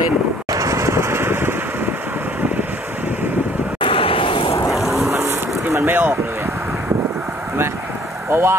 เส้นมันที่มันไม่ออกเลยใช่ไหมเพราะว่า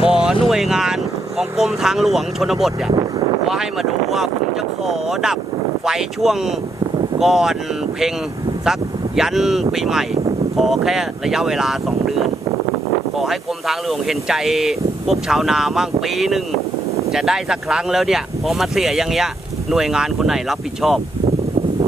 ขอหน่วยงานของกรมทางหลวงชนบทเนี่ยว่าให้มาดูว่าผมจะขอดับไฟช่วงก่อนเพลงสักยันปีใหม่ ขอแค่ระยะเวลาสองเดือน ขอให้กรมทางหลวงเห็นใจพวกชาวนามั่งปีหนึ่งจะได้สักครั้งแล้วเนี่ย พอมาเสียอย่างเงี้ย หน่วยงานคนไหนรับผิดชอบ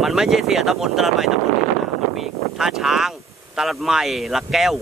มันไม่ใช่เสียตำบลตลาดใหม่ตำบลนี้นะมันมีท่าช้างตลาดใหม่ลักแก้ว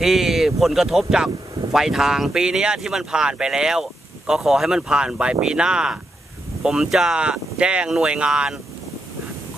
ที่ผลกระทบจากไฟทางปีนี้ที่มันผ่านไปแล้ว ก็ขอให้มันผ่านไปปีหน้า ผมจะแจ้งหน่วยงาน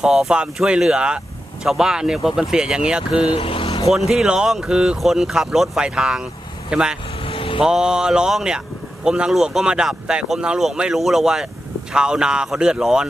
ขอความช่วยเหลือ ชาวบ้านเนี่ยเพราะมันเสียอย่างเงี้ยคือ คนที่ร้องคือคนขับรถไฟทางใช่ไหมพอร้องเนี่ยกรมทางหลวงก็มาดับ แต่กรมทางหลวงไม่รู้หรอกว่า ชาวนาเขาเดือดร้อน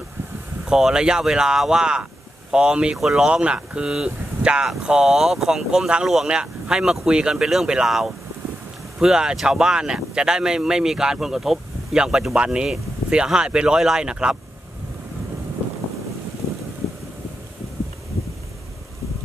ขอระยะเวลาว่าพอมีคนร้องน่ะ คือจะขอของกรมทางหลวงเนี่ยให้มาคุยกันเป็นเรื่องเป็นราว เพื่อชาวบ้านเนี่ยจะได้ไม่ไม่มีการผลกระทบอย่างปัจจุบันนี้เสียหายเป็นร้อยไร่นะครับ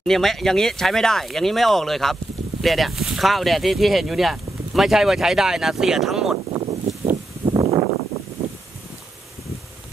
เนี่ยไม่อย่างนี้ใช้ไม่ได้ อย่างนี้ไม่ออกเลยครับเนี่ยเนี่ยข้าวเนี่ยที่ที่เห็นอยู่เนี่ย ไม่ใช่ว่าใช้ได้นะเสียทั้งหมด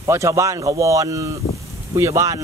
เพราะชาวบ้านเขาวอนผู้ใหญ่บ้าน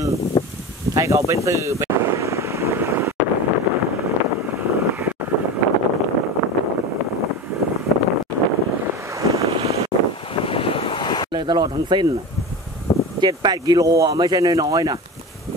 ให้เขาเป็นสื่อเป็นเลยตลอดทั้งเส้นเจ็ดแปดกิโลไม่ใช่น้อยๆนะ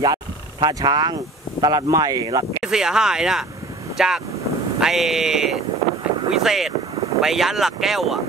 ยัดท่าช้างตลาดใหม่หลักเสียหายนะจากไอ้วิเศษไปยันหลักแก้วอะ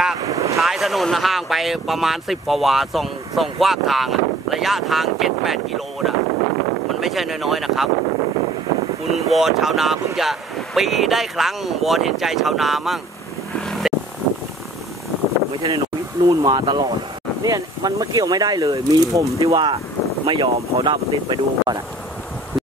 จากชายถนนห่างไปประมาณสิบกวาส่องส่องควากทางอะระยะทางเจ็ดแปดกิโลนะมันไม่ใช่น้อยๆนะครับ คุณวอนชาวนาเพิ่งจะปีได้ครั้งวอนเห็นใจชาวนามั่งไม่ใช่น้อยๆนู่นมาตลอด เนี่ยมันมาเกี่ยวไม่ได้เลย มีผมที่ว่าไม่ยอมเขาดาวติดไปดูก่อนอะ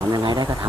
ทำยังไงได้ก็ทำ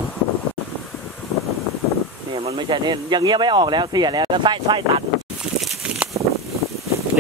เนี่ยมันไม่ใช่เนี่ยอย่างเงี้ยไม่ออกแล้วเสียแล้วก็ไส้ไส้ตัน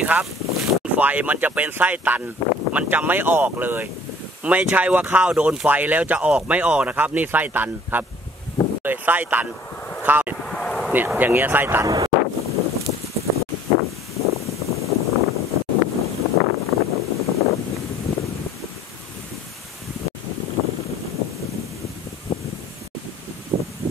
นี่ครับ ไฟมันจะเป็นไส้ตัน มันจะไม่ออกเลย ไม่ใช่ว่าข้าวโดนไฟแล้วจะออกไม่ออกนะครับ นี่ไส้ตันครับเลยไส้ตันข้าวเนี่ยอย่างเงี้ยไส้ตัน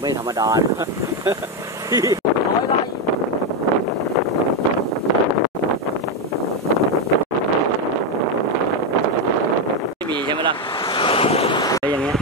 ไม่ธรรมดานะร้อยไร่ไม่มีใช่ไหมล่ะอะไรอย่างเงี้ย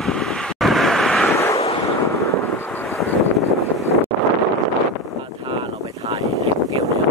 ถ้าถ้าเราไปถ่ายให้เกี่ยวเนี่ย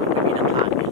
มันไม่มีน้ำทานเนี่ย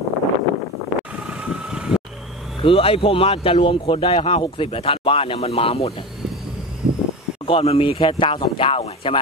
คือไอ้ผมอะจะรวมคนได้ห้าหกสิบแหละท่านบ้านเนี่ยมันมาหมดเมื่อก่อนมันมีแค่เจ้าสองเจ้าไงใช่ไหม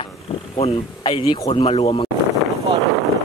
คนไอ้ที่คนมารวมมันก่อน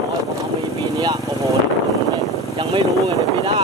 น้อยพอมามีปีนี้โอ้โหยังไม่รู้ไงเดี๋ยวปีหน้า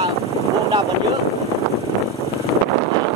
พวกดาบกันเยอะ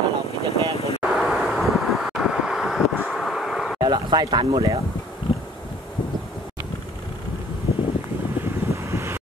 ถ้าเราคิดจะแกล้งคนแล้วละไส้ตันหมดแล้ว